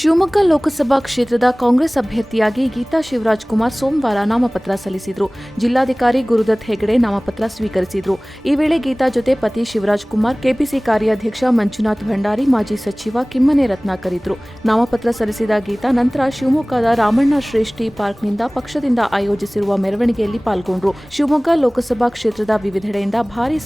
ಶಿವಮೊಗ್ಗ ಲೋಕಸಭಾ ಕ್ಷೇತ್ರದ ಕಾಂಗ್ರೆಸ್ ಅಭ್ಯರ್ಥಿಯಾಗಿ ಗೀತಾ ಶಿವರಾಜ್ ಕುಮಾರ್ ಸೋಮವಾರ ನಾಮಪತ್ರ ಸಲ್ಲಿಸಿದರು. ಜಿಲ್ಲಾಧಿಕಾರಿ ಗುರುದತ್ ಹೆಗಡೆ ನಾಮಪತ್ರ ಸ್ವೀಕರಿಸಿದರು. ಈ ವೇಳೆ ಗೀತಾ ಜೊತೆ ಪತಿ ಶಿವರಾಜ್ ಕುಮಾರ್, ಕೆಪಿಸಿ ಕಾರ್ಯಾಧ್ಯಕ್ಷ ಮಂಜುನಾಥ್ ಭಂಡಾರಿ, ಮಾಜಿ ಸಚಿವ ಕಿಮ್ಮನೆ ರತ್ನಾಕರ್ ಇದ್ರು. ನಾಮಪತ್ರ ಸಲ್ಲಿಸಿದ ಗೀತಾ ನಂತರ ಶಿವಮೊಗ್ಗದ ರಾಮಣ್ಣ ಶ್ರೇಷ್ಠಿ ಪಾರ್ಕ್ನಿಂದ ಪಕ್ಷದಿಂದ ಆಯೋಜಿಸಿರುವ ಮೆರವಣಿಗೆಯಲ್ಲಿ ಪಾಲ್ಗೊಂಡ್ರು. ಶಿವಮೊಗ್ಗ ಲೋಕಸಭಾ ಕ್ಷೇತ್ರದ ವಿವಿಧೆಡೆಯಿಂದ ಭಾರಿ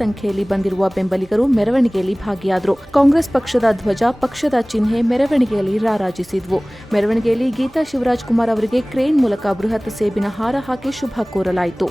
ಸಂಖ್ಯೆಯಲ್ಲಿ ಬಂದಿರುವ ಬೆಂಬಲಿಗರು ಮೆರವಣಿಗೆಯಲ್ಲಿ ಭಾಗಿಯಾದರು. ಕಾಂಗ್ರೆಸ್ ಪಕ್ಷದ ಧ್ವಜ, ಪಕ್ಷದ ಚಿಹ್ನೆ ಮೆರವಣಿಗೆಯಲ್ಲಿ ರಾರಾಜಿಸಿದ್ವು ಮೆರವಣಿಗೆಯಲ್ಲಿ ಗೀತಾ ಶಿವರಾಜ್ ಕುಮಾರ್ ಅವರಿಗೆ ಕ್ರೇನ್ ಮೂಲಕ ಬೃಹತ್ ಸೇಬಿನ ಹಾರ ಹಾಕಿ ಶುಭ ಕೋರಲಾಯಿತು.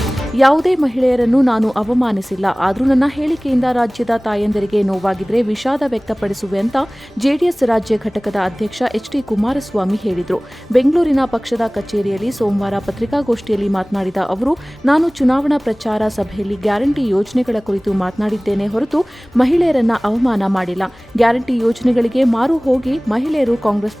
ಯಾವುದೇ ಮಹಿಳೆಯರನ್ನು ನಾನು ಅವಮಾನಿಸಿಲ್ಲ. ಆದರೂ ನನ್ನ ಹೇಳಿಕೆಯಿಂದ ರಾಜ್ಯದ ತಾಯಂದಿರಿಗೆ ನೋವಾಗಿದ್ರೆ ವಿಷಾದ ವ್ಯಕ್ತಪಡಿಸುವೆ ಅಂತ ಜೆಡಿಎಸ್ ರಾಜ್ಯ ಘಟಕದ ಅಧ್ಯಕ್ಷ ಎಚ್ ಡಿ ಕುಮಾರಸ್ವಾಮಿ ಹೇಳಿದರು. ಬೆಂಗಳೂರಿನ ಪಕ್ಷದ ಕಚೇರಿಯಲ್ಲಿ ಸೋಮವಾರ ಪತ್ರಿಕಾಗೋಷ್ಠಿಯಲ್ಲಿ ಮಾತನಾಡಿದ ಅವರು, ನಾನು ಚುನಾವಣಾ ಪ್ರಚಾರ ಸಭೆಯಲ್ಲಿ ಗ್ಯಾರಂಟಿ ಯೋಜನೆಗಳ ಕುರಿತು ಮಾತನಾಡಿದ್ದೇನೆ ಹೊರತು ಮಹಿಳೆಯರನ್ನ ಅವಮಾನ ಮಾಡಿಲ್ಲ. ಗ್ಯಾರಂಟಿ ಯೋಜನೆಗಳಿಗೆ ಮಾರು ಹೋಗಿ ಮಹಿಳೆಯರು ಕಾಂಗ್ರೆಸ್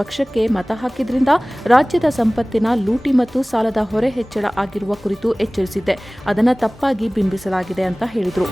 ಪಕ್ಷಕ್ಕೆ ಮತ ಹಾಕಿದ್ರಿಂದ ರಾಜ್ಯದ ಸಂಪತ್ತಿನ ಲೂಟಿ ಮತ್ತು ಸಾಲದ ಹೊರೆ ಹೆಚ್ಚಳ ಆಗಿರುವ ಕುರಿತು ಎಚ್ಚರಿಸಿದ್ದೆ. ಅದನ್ನು ತಪ್ಪಾಗಿ ಬಿಂಬಿಸಲಾಗಿದೆ ಅಂತ ಹೇಳಿದರು.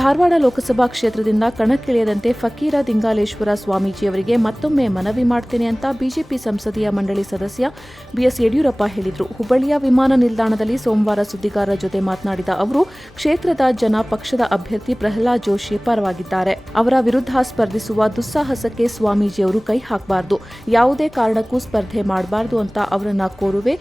ಧಾರವಾಡ ಲೋಕಸಭಾ ಕ್ಷೇತ್ರದಿಂದ ಕಣಕ್ಕಿಳಿಯದಂತೆ ಫಕೀರ ದಿಂಗಾಲೇಶ್ವರ ಸ್ವಾಮೀಜಿಯವರಿಗೆ ಮತ್ತೊಮ್ಮೆ ಮನವಿ ಮಾಡ್ತೇನೆ ಅಂತ ಬಿಜೆಪಿ ಸಂಸದೀಯ ಮಂಡಳಿ ಸದಸ್ಯ ಬಿಎಸ್ ಯಡಿಯೂರಪ್ಪ ಹೇಳಿದರು. ಹುಬ್ಬಳ್ಳಿಯ ವಿಮಾನ ನಿಲ್ದಾಣದಲ್ಲಿ ಸೋಮವಾರ ಸುದ್ದಿಗಾರರ ಜೊತೆ ಮಾತನಾಡಿದ ಅವರು, ಕ್ಷೇತ್ರದ ಜನ ಪಕ್ಷದ ಅಭ್ಯರ್ಥಿ ಪ್ರಹ್ಲಾದ್ ಜೋಶಿ ಪರವಾಗಿದ್ದಾರೆ. ಅವರ ವಿರುದ್ಧ ಸ್ಪರ್ಧಿಸುವ ದುಸ್ಸಾಹಸಕ್ಕೆ ಸ್ವಾಮೀಜಿಯವರು ಕೈ ಹಾಕಬಾರದು. ಯಾವುದೇ ಕಾರಣಕ್ಕೂ ಸ್ಪರ್ಧೆ ಮಾಡಬಾರದು ಅಂತ ಅವರನ್ನ ಕೋರುವೆ.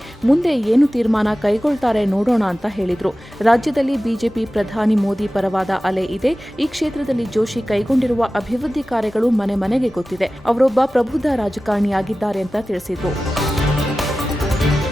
ಮುಂದೆ ಏನು ತೀರ್ಮಾನ ಕೈಗೊಳ್ತಾರೆ ನೋಡೋಣ ಅಂತ ಹೇಳಿದರು. ರಾಜ್ಯದಲ್ಲಿ ಬಿಜೆಪಿ ಪ್ರಧಾನಿ ಮೋದಿ ಪರವಾದ ಅಲೆ ಇದೆ. ಈ ಕ್ಷೇತ್ರದಲ್ಲಿ ಜೋಶಿ ಕೈಗೊಂಡಿರುವ ಅಭಿವೃದ್ಧಿ ಕಾರ್ಯಗಳು ಮನೆ ಮನೆಗೆ ಗೊತ್ತಿದೆ. ಅವರೊಬ್ಬ ಪ್ರಬುದ್ಧ ರಾಜಕಾರಣಿಯಾಗಿದ್ದಾರೆ ಅಂತ ತಿಳಿಸಿದರು.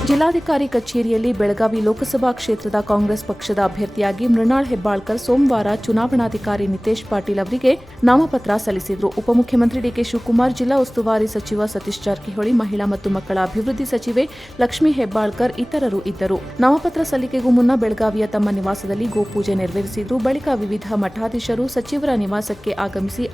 ಜಿಲ್ಲಾಧಿಕಾರಿ ಕಚೇರಿಯಲ್ಲಿ ಬೆಳಗಾವಿ ಲೋಕಸಭಾ ಕ್ಷೇತ್ರದ ಕಾಂಗ್ರೆಸ್ ಪಕ್ಷದ ಅಭ್ಯರ್ಥಿಯಾಗಿ ಮೃಣಾಳ್ ಹೆಬ್ಬಾಳ್ಕರ್ ಸೋಮವಾರ ಚುನಾವಣಾಧಿಕಾರಿ ನಿತೇಶ್ ಪಾಟೀಲ್ ಅವರಿಗೆ ನಾಮಪತ್ರ ಸಲ್ಲಿಸಿದರು. ಉಪಮುಖ್ಯಮಂತ್ರಿ ಡಿಕೆ ಶಿವಕುಮಾರ್, ಜಿಲ್ಲಾ ಉಸ್ತುವಾರಿ ಸಚಿವ ಸತೀಶ್ ಜಾರಕಿಹೊಳಿ, ಮಹಿಳಾ ಮತ್ತು ಮಕ್ಕಳ ಅಭಿವೃದ್ಧಿ ಸಚಿವೆ ಲಕ್ಷ್ಮೀ ಹೆಬ್ಬಾಳ್ಕರ್ ಇತರರು ಇದ್ದರು. ನಾಮಪತ್ರ ಸಲ್ಲಿಕೆಗೂ ಮುನ್ನ ಬೆಳಗಾವಿಯ ತಮ್ಮ ನಿವಾಸದಲ್ಲಿ ಗೋಪೂಜೆ ನೆರವೇರಿಸಿದ್ರು. ಬಳಿಕ ವಿವಿಧ ಮಠಾಧೀಶರು ಸಚಿವರ ನಿವಾಸಕ್ಕೆ ಆಗಮಿಸಿ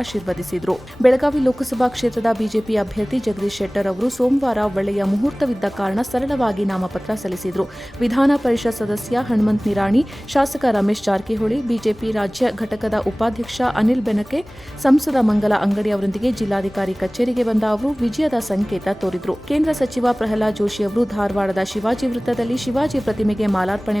ಆಶೀರ್ವದಿಸಿದ್ರು. ಬೆಳಗಾವಿ ಲೋಕಸಭಾ ಕ್ಷೇತ್ರದ ಬಿಜೆಪಿ ಅಭ್ಯರ್ಥಿ ಜಗದೀಶ್ ಶೆಟ್ಟರ್ ಅವರು ಸೋಮವಾರ ಒಳ್ಳೆಯ ಮುಹೂರ್ತವಿದ್ದ ಕಾರಣ ಸರಳವಾಗಿ ನಾಮಪತ್ರ ಸಲ್ಲಿಸಿದರು. ವಿಧಾನ ಪರಿಷತ್ ಸದಸ್ಯ ಹನುಮಂತ್ ನಿರಾಣಿ, ಶಾಸಕ ರಮೇಶ್ ಜಾರಕಿಹೊಳಿ, ಬಿಜೆಪಿ ರಾಜ್ಯ ಘಟಕದ ಉಪಾಧ್ಯಕ್ಷ ಅನಿಲ್ ಬೆನಕೆ, ಸಂಸದ ಮಂಗಲ ಅಂಗಡಿ ಅವರೊಂದಿಗೆ ಜಿಲ್ಲಾಧಿಕಾರಿ ಕಚೇರಿಗೆ ಬಂದ ಅವರು ವಿಜಯದ ಸಂಕೇತ ತೋರಿದರು. ಕೇಂದ್ರ ಸಚಿವ ಪ್ರಹ್ಲಾದ್ ಜೋಶಿ ಅವರು ಧಾರವಾಡದ ಶಿವಾಜಿ ವೃತ್ತದಲ್ಲಿ ಶಿವಾಜಿ ಪ್ರತಿಮೆಗೆ ಮಾಲಾರ್ಪಣೆ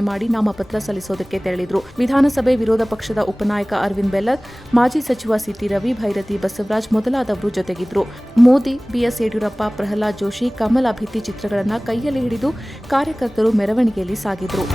ಮಾಡಿ ನಾಮಪತ್ರ ಸಲ್ಲಿಸೋದಕ್ಕೆ ತೆರಳಿದರು. ವಿಧಾನಸಭೆ ವಿರೋಧ ಪಕ್ಷದ ಉಪನಾಯಕ ಅರವಿಂದ್ ಬೆಲ್ಲದ್, ಮಾಜಿ ಸಚಿವ ಸಿಟಿ ರವಿ, ಭೈರತಿ ಬಸವರಾಜ್ ಮೊದಲಾದವರು ಜೊತೆಗಿದ್ರು. ಮೋದಿ, ಬಿಎಸ್ ಯಡಿಯೂರಪ್ಪ, ಪ್ರಹ್ಲಾದ್ ಜೋಶಿ, ಕಮಲ ಭಿತ್ತಿ ಚಿತ್ರಗಳನ್ನು ಕೈಯಲ್ಲಿ ಹಿಡಿದು ಕಾರ್ಯಕರ್ತರು ಮೆರವಣಿಗೆಯಲ್ಲಿ ಸಾಗಿದ್ರು.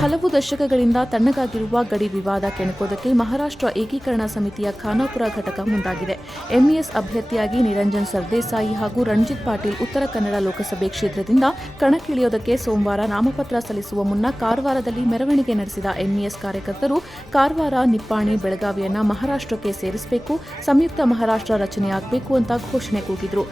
ಹಲವು ದಶಕಗಳಿಂದ ತಣ್ಣಗಾಗಿರುವ ಗಡಿ ವಿವಾದ ಕೆಣಕೋದಕ್ಕೆ ಮಹಾರಾಷ್ಟ್ರ ಏಕೀಕರಣ ಸಮಿತಿಯ ಖಾನಾಪುರ ಘಟಕ ಮುಂದಾಗಿದೆ. ಎಂಇಎಸ್ ಅಭ್ಯರ್ಥಿಯಾಗಿ ನಿರಂಜನ್ ಸರ್ದೇಸಾಯಿ ಹಾಗೂ ರಣಜಿತ್ ಪಾಟೀಲ್ ಉತ್ತರ ಕನ್ನಡ ಲೋಕಸಭೆ ಕ್ಷೇತ್ರದಿಂದ ಕಣಕ್ಕಿಳಿಯೋದಕ್ಕೆ ಸೋಮವಾರ ನಾಮಪತ್ರ ಸಲ್ಲಿಸುವ ಮುನ್ನ ಕಾರವಾರದಲ್ಲಿ ಮೆರವಣಿಗೆ ನಡೆಸಿದ ಎಂಇಎಸ್ ಕಾರ್ಯಕರ್ತರು ಕಾರವಾರ, ನಿಪ್ಪಾಣಿ, ಬೆಳಗಾವಿಯನ್ನ ಮಹಾರಾಷ್ಟ್ರಕ್ಕೆ ಸೇರಿಸಬೇಕು, ಸಂಯುಕ್ತ ಮಹಾರಾಷ್ಟ್ರ ರಚನೆಯಾಗಬೇಕು ಅಂತ ಘೋಷಣೆ ಕೂಗಿದ್ರು.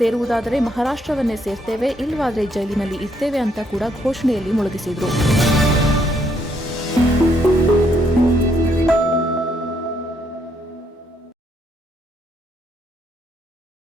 ಸೇರುವುದಾದರೆ ಮಹಾರಾಷ್ಟ್ರವನ್ನೇ ಸೇರ್ತೇವೆ ಇಲ್ಲವಾದರೆ ಜೈಲಿನಲ್ಲಿ ಇರ್ತೇವೆ ಅಂತ ಕೂಡ ಘೋಷಣೆಯಲ್ಲಿ ಮುಳುಗಿಸಿದ್ರು.